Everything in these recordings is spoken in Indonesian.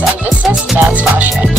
relax, and this is Men's Fashion.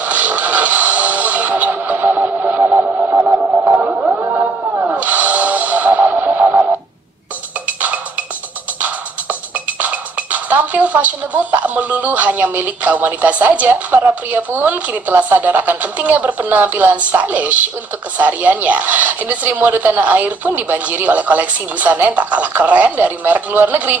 Tampil fashionable tak melulu hanya milik kaum wanita saja. Para pria pun kini telah sadar akan pentingnya berpenampilan stylish untuk kesehariannya. Industri mode tanah air pun dibanjiri oleh koleksi busana yang tak kalah keren dari merek luar negeri.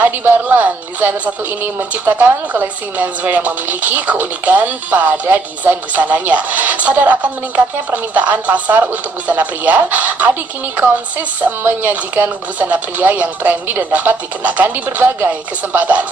Adi Barlan, desainer satu ini menciptakan koleksi menswear yang memiliki keunikan pada desain busananya. Sadar akan meningkatnya permintaan pasar untuk busana pria, Adi kini konsis menyajikan busana pria yang trendy dan dapat dikenakan di berbagai kesempatan.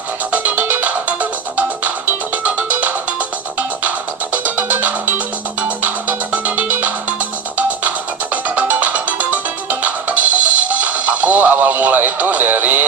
Aku awal mula itu dari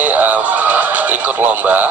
lomba,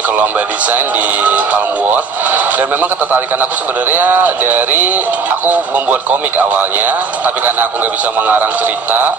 ikut lomba desain di Palm World. Dan memang ketertarikan aku sebenarnya dari aku membuat komik awalnya, tapi karena aku nggak bisa mengarang cerita,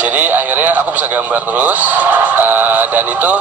jadi akhirnya aku bisa gambar terus eh, dan itu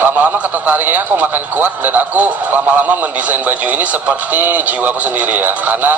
lama-lama ketertarikannya aku makan kuat dan aku lama-lama mendesain baju ini seperti jiwaku sendiri ya. Karena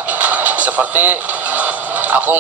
seperti aku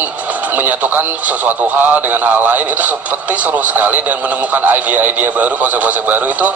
menyatukan sesuatu hal dengan hal lain itu seperti seru sekali dan menemukan ide-ide baru, konsep-konsep baru itu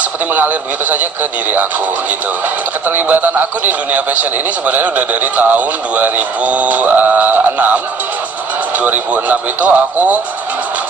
seperti mengalir begitu saja ke diri aku gitu. Keterlibatan aku di dunia fashion ini sebenarnya udah dari tahun 2006. 2006 itu aku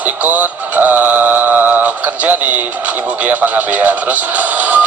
ikut eh, kerja di Ibu Gia Pangabean, terus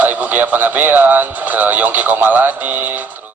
eh, Ibu Gia Pangabean ke Yongki Komaladi, terus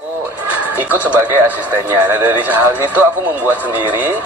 aku ikut sebagai asistennya. Nah dari hal itu aku membuat sendiri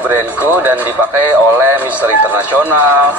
brandku dan dipakai oleh Mister Internasional,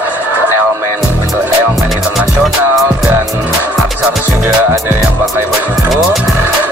elemen elemen internasional dan artis-artis juga ada yang pakai bajuku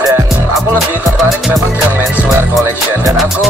dan aku lebih tertarik memang ke menswear collection dan aku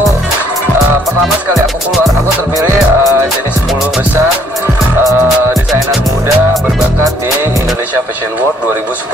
eh, pertama sekali aku keluar aku terpilih eh, jadi 10 besar desainer muda berbakat di Indonesia Fashion World 2010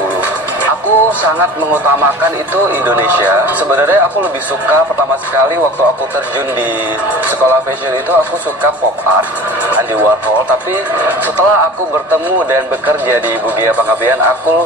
aku sangat mengutamakan itu Indonesia. Sebenarnya aku lebih suka pertama sekali waktu aku terjun di sekolah fashion itu aku suka pop art Andy Warhol. Tapi setelah aku bertemu dan bekerja di Bugia Pangabean, aku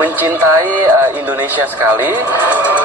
mencintai eh, Indonesia sekali.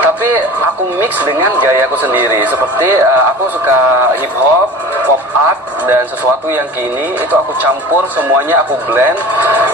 Tapi aku mix dengan gayaku sendiri. Seperti eh, aku suka hip hop, pop art dan sesuatu yang kini itu aku campur semuanya aku blend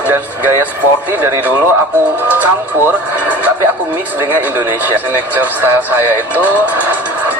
dan gaya sporty dari dulu aku campur tapi aku mix dengan Indonesia signature style saya itu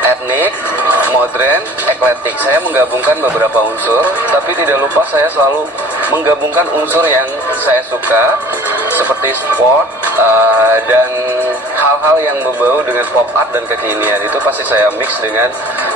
etnik modern eclectic saya menggabungkan beberapa unsur tapi tidak lupa saya selalu menggabungkan unsur yang saya suka seperti sport eh, dan hal-hal yang berbau dengan pop art dan kekinian itu pasti saya mix dengan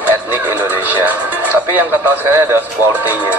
etnik Indonesia tapi yang kental sekali adalah sportinya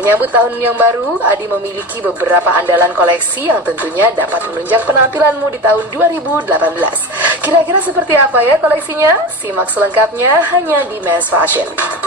Menyambut tahun yang baru, Adi memiliki beberapa andalan koleksi yang tentunya dapat menunjang penampilanmu di tahun 2018. Kira-kira seperti apa ya koleksinya? Simak selengkapnya hanya di Men's Fashion.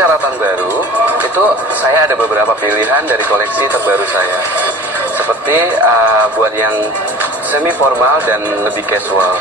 Tahun baru, itu saya ada beberapa pilihan dari koleksi terbaru saya. Seperti uh, buat yang semi formal dan lebih casual.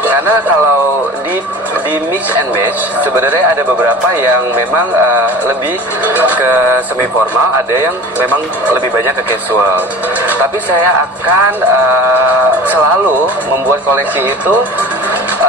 Karena kalau di di mix and match sebenarnya ada beberapa yang memang uh, lebih ke semi formal, ada yang memang lebih banyak ke casual. Tapi saya akan uh, selalu membuat koleksi itu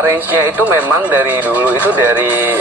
range-nya itu memang dari dulu itu dari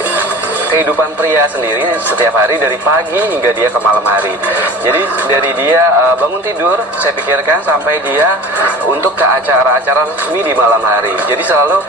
kehidupan pria sendiri setiap hari dari pagi hingga dia ke malam hari. Jadi dari dia uh, bangun tidur, saya pikirkan sampai dia untuk ke acara-acara resmi di malam hari. Jadi selalu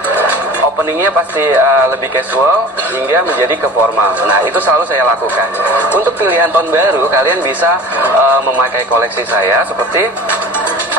openingnya pasti uh, lebih casual hingga menjadi ke formal. Nah itu selalu saya lakukan. Untuk pilihan tahun baru, kalian bisa uh, memakai koleksi saya seperti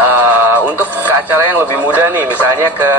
uh, untuk ke acara yang lebih muda nih misalnya ke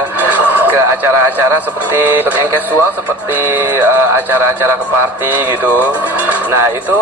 ke acara-acara seperti yang casual seperti uh, acara-acara ke party gitu. Nah itu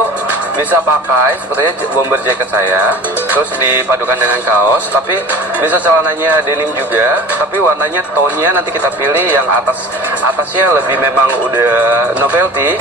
bisa pakai seperti bomber jacket saya terus dipadukan dengan kaos tapi bisa celananya denim juga tapi warnanya tone-nya nanti kita pilih yang atas atasnya lebih memang udah novelty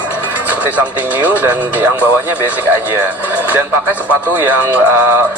seperti something new dan yang bawahnya basic aja. Dan pakai sepatu yang uh,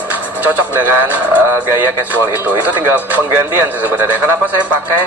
cocok dengan uh, gaya casual itu. Itu tinggal penggantian sih sebenarnya. Kenapa saya pakai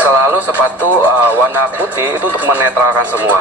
selalu sepatu uh, warna putih itu untuk menetralkan semua.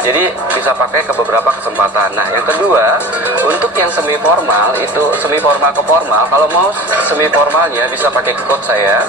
Jadi bisa pakai ke beberapa kesempatan. Nah, yang kedua, untuk yang semi formal itu semi formal ke formal. Kalau mau semi formalnya bisa pakai coat saya.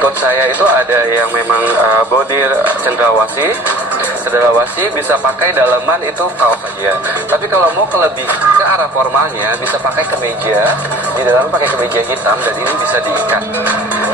Coat saya itu ada yang memang uh, body cendrawasih cendrawasih bisa pakai dalaman itu kaos saja. Tapi kalau mau ke lebih ke arah formalnya bisa pakai kemeja. Di dalam pakai kemeja hitam dan ini bisa diikat.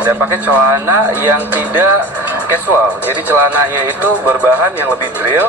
Dan pakai celana yang tidak casual. Jadi celananya itu berbahan yang lebih drill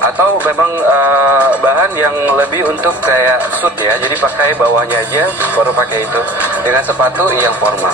atau memang uh, bahan yang lebih untuk kayak suit ya. Jadi pakai bawahnya aja baru pakai itu. Dengan sepatu yang formal.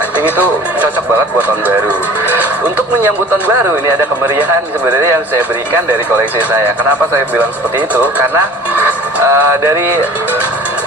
I think itu cocok banget buat tahun baru untuk menyambut tahun baru ini ada kemeriahan sebenarnya yang saya berikan dari koleksi saya kenapa saya bilang seperti itu karena uh, dari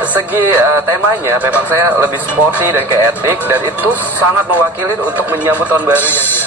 segi uh, temanya memang saya lebih sporty dan ke etik dan itu sangat mewakili untuk menyambut tahun baru yang dinanti.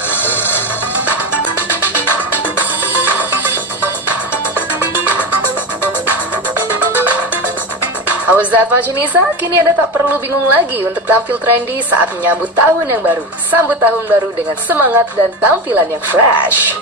That Nisa? Kini Anda tak perlu bingung lagi untuk tampil trendy saat menyambut tahun yang baru. Sambut tahun baru dengan semangat dan tampilan yang fresh.